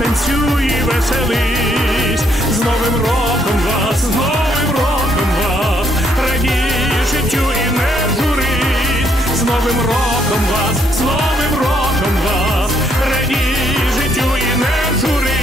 танцюй і веселись, з Новим роком вас, з Новим роком вас, радій життю і не журись, з Новим роком вас, з Новим роком вас, радій життю і не журись.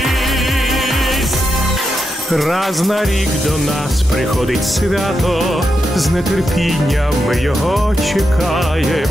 Раз на рік до нас приходить свято, з нетерпінням ми його чекаєм.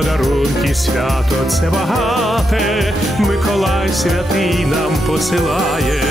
На дарунки свято це багате, Миколай святий нам посилає,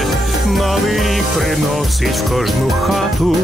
новий рік приносить в кожну хату.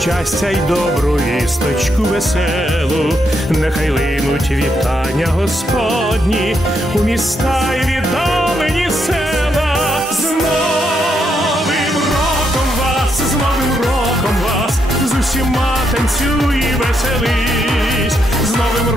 Щастя й добру вісточку веселу, нехай линуть вітання Господні. У міста й віддалені села. З Новим роком вас, з Новим роком вас, з усіма танцюй і веселись, з Новим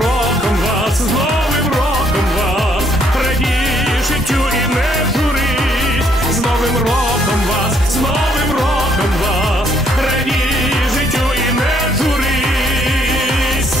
з Новим роком вас, радій життю і не журись.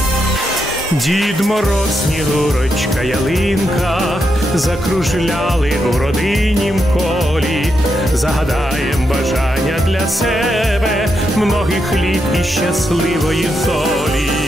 Дід Мороз, Снігурочка, ялинка закружляли у родинім колі, загадаєм бажання для себе многих літ і щасливої долі.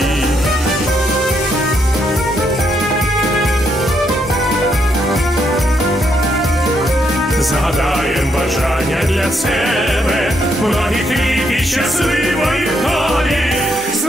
Загадаєм бажання для себе многих літ і щасливої долі. З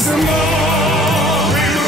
З Новим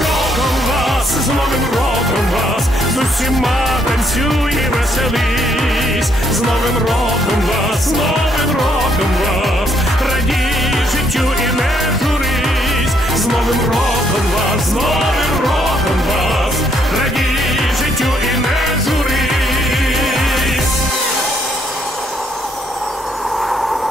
роком вас, з Новим роком вас, з усіма танцюй і веселись, з Новим роком вас, з Новим роком вас, радій життю і не журись, з Новим роком вас, з Новим роком вас,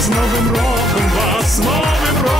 Знову Новим роком вас, з!